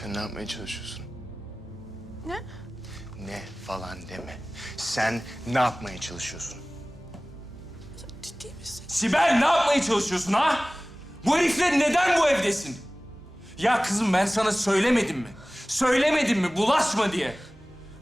Sen ne yapmaya çalışıyorsun? Ne? Ne falan deme. Sen ne yapmaya çalışıyorsun? Ciddi misin? Sibel ne yapmaya çalışıyorsun ha? Bu herifle neden bu evdesin? Ya kızım ben sana söylemedim mi? Söylemedim mi bulaşma diye?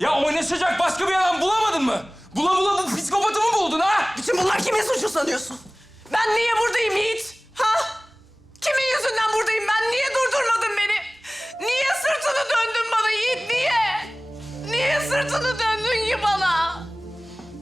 Ya oynaşacak başka bir adam bulamadın mı? Bula bula bu psikopatı mı buldun ha? Bütün bunlar kimin suçu sanıyorsun? Ben niye buradayım Yiğit? Ha? Kimin yüzünden buradayım ben? Niye durdurmadın Niye sırtını döndün ki bana?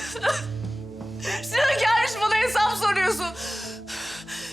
Şimdi gelmiş bana hesap soruyorsun.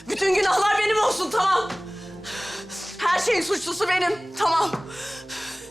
Bütün günahlar benim olsun tamam. Her şeyin suçlusu benim tamam.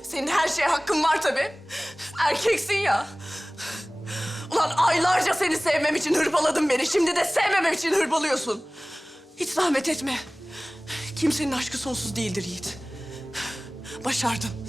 Senin her şeye hakkın var tabii. Erkeksin ya. Ulan aylarca seni sevmem için hırpaladın beni. Şimdi de sevmemem için hırpalıyorsun. Hiç zahmet etme. Kimsenin aşkı sonsuz değildir Yiğit. Başardın.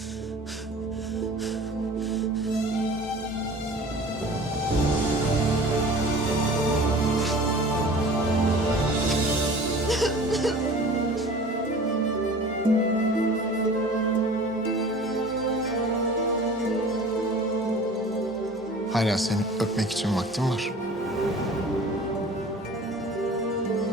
Hala seni öpmek için vaktim var.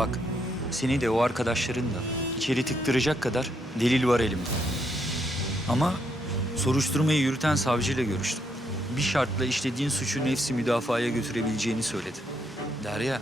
Bak, seni de o arkadaşların da içeri tıktıracak kadar delil var elimde. Ama soruşturmayı yürüten savcıyla görüştüm. Bir şartla işlediğin suçu nefsi müdafaya götürebileceğini söyledi. Derya,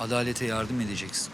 adalete yardım edeceksin.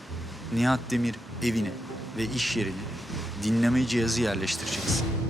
Nihat Demir evine ve iş yerine dinleme cihazı yerleştireceksin.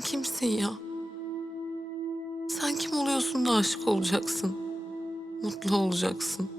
Sen kimsin ya? Sen kim oluyorsun da aşık olacaksın? Mutlu olacaksın.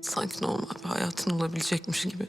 Sanki normal bir hayatın olabilecekmiş gibi.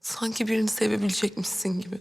Sanki birini sevebilecekmişsin gibi.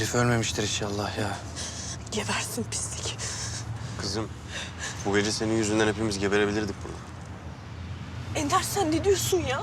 Herif ölmemiştir inşallah ya. Gebersin pislik. Kızım, bu gece senin yüzünden hepimiz geberebilirdik burada. Ender sen ne diyorsun ya?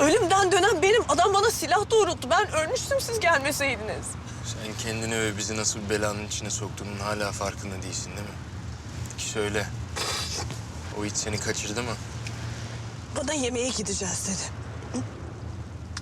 Ölümden dönen benim. Adam bana silah doğrulttu. Ben ölmüştüm siz gelmeseydiniz. Sen kendini ve bizi nasıl bir belanın içine soktuğunun hala farkında değilsin değil mi? Ki söyle. O it seni kaçırdı mı? Bana yemeğe gideceğiz dedi.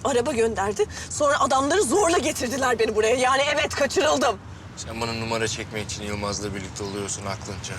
Araba gönderdi. Sonra adamları zorla getirdiler beni buraya. Yani evet kaçırıldım. Sen bana numara çekmek için Yılmaz'la birlikte oluyorsun aklınca.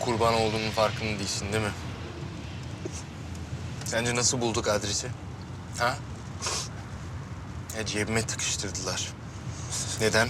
Kurban olduğunun farkında değilsin değil mi? Sence nasıl bulduk adresi? Ha? Ya cebime tıkıştırdılar. Neden?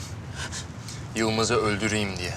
Yılmaz'ı öldüreyim diye.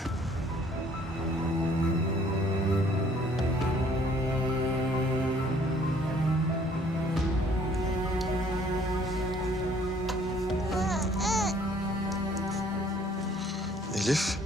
Elif.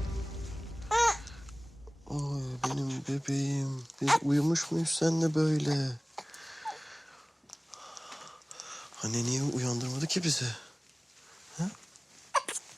Oy benim bebeğim. Biz uyumuş muyuz senle böyle? Anne niye uyandırmadı ki bizi? Ha?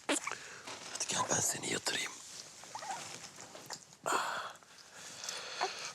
Hadi gel ben seni yatırayım.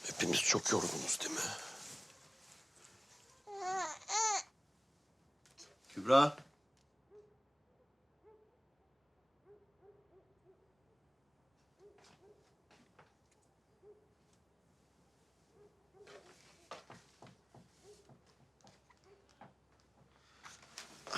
Hepimiz çok yorgunuz değil mi? Kübra.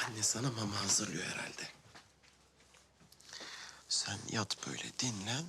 Anne sana mama hazırlıyor herhalde. Sen yat böyle dinlen.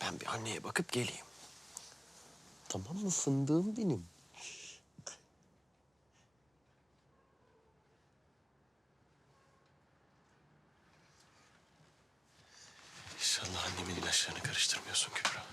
Ben bir anneye bakıp geleyim. Tamam mı fındığım benim? İnşallah annemin ilaçlarını karıştırmıyorsun Kübra.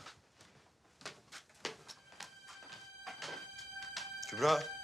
Kübra.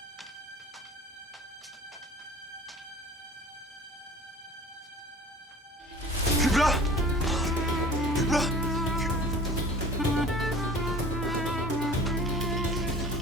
Kübra!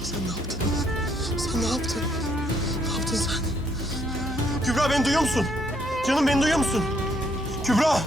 Sen ne yaptın? Sen ne yaptın? Ne yaptın sen? Kübra beni duyuyor musun? Canım beni duyuyor musun? Kübra!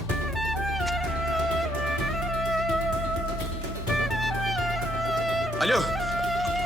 Alo.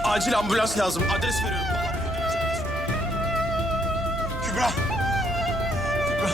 Acil ambulans lazım. Adres veriyorum. Kübra. Kübra.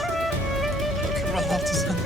Kübra ne yaptın sen?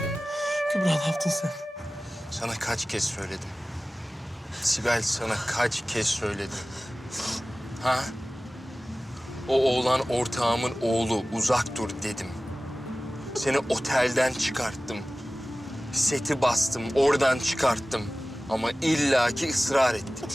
Kübra ne yaptın sen? Sana kaç kez söyledim? Sibel sana kaç kez söyledim? Ha? O oğlan ortağımın oğlu uzak dur dedim. Seni otelden çıkarttım. Seti bastım, oradan çıkarttım. Ama illaki ısrar ettin.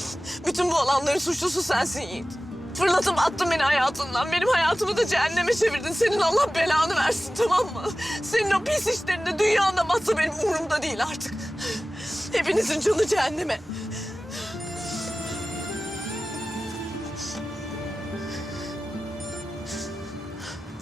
Bütün bu olanların suçlusu sensin Yiğit. Fırlatıp attın beni hayatından. Benim hayatımı da cehenneme çevirdin. Senin Allah belanı versin tamam mı? Senin o pis işlerinde dünyanda batsa benim umurumda değil artık. Hepinizin canı cehenneme.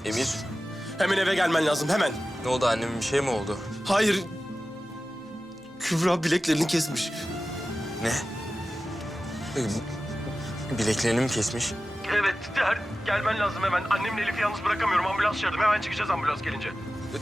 Emir, Hemen eve gelmen lazım hemen. ne oldu annemin bir şey mi oldu? Hayır. Kübra bileklerini kesmiş. Ne? Ee, Bileklerini mi kesmiş? Evet, der, gelmen lazım hemen. Annemle Elif'i yalnız bırakamıyorum. Ambulans çağırdım. Hemen çıkacağız ambulans gelince.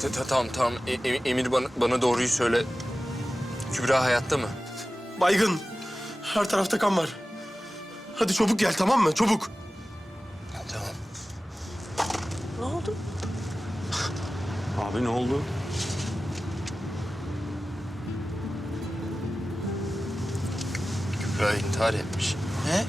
Ta- ta- Tamam tamam E- Em- Emir bana, bana doğruyu söyle. Kübra hayatta mı? Baygın. Her tarafta kan var. Hadi çabuk gel tamam mı? Çabuk. Tamam. Ne oldu? Abi ne oldu? Kübra intihar etmiş. Ne?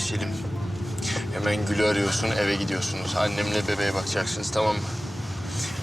Selim. Hemen Gül'ü arıyorsun eve gidiyorsunuz. Annemle bebeğe bakacaksınız tamam mı?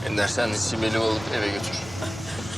Ender sen de Sibel'i alıp eve götür.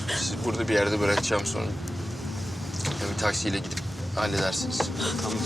Sizi burada bir yerde bırakacağım sonra. Ya bir taksiyle gidip halledersiniz. Tamam.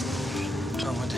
Tamam hadi.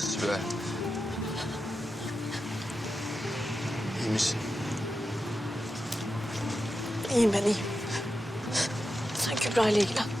Sibel. İyi misin? İyiyim ben iyiyim. Sen Kübra ile ilgilen.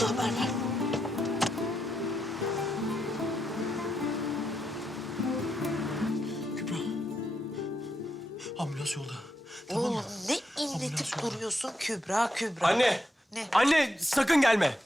Bana da haber ver. Kübra. Ambulans yolda. Oğlum ne inletip duruyorsun Kübra Kübra. Anne. Ne? Anne sakın gelme.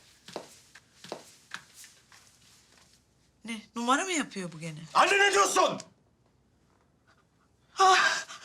Ne numara mı yapıyor bu gene? Anne ne diyorsun?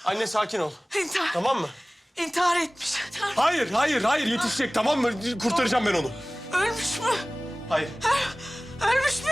Anne sakin ol. İntihar, Tamam mı? intihar etmiş. İntihar. Hayır, hayır, hayır. Yetişecek tamam mı? Kurtaracağım ben onu. Ölmüş mü? Hayır. Ölmüş mü?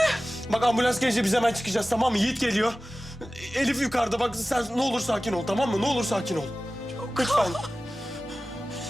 Bak ambulans gelince biz hemen çıkacağız tamam mı? Yiğit geliyor. Elif yukarıda bak sen ne olur sakin ol tamam mı? Ne olur sakin ol. Lütfen.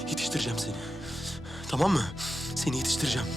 Yetiştireceğim seni. Tamam mı? Seni yetiştireceğim.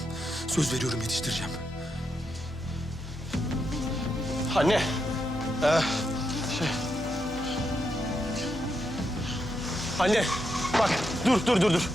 Söz veriyorum yetiştireceğim. Anne. Ee, şey. Anne. Bak dur dur dur dur.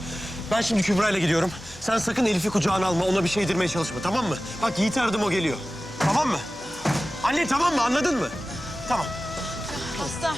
Ben şimdi Kübra ile gidiyorum. Sen sakın Elif'i kucağına alma. Ona bir şey yedirmeye çalışma tamam mı? Bak Yiğit'i aradım o geliyor. Tamam mı? Anne tamam mı? Anladın mı? Tamam. Hasta.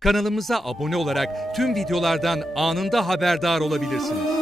Kanalımıza abone olarak tüm videolardan anında haberdar olabilirsiniz.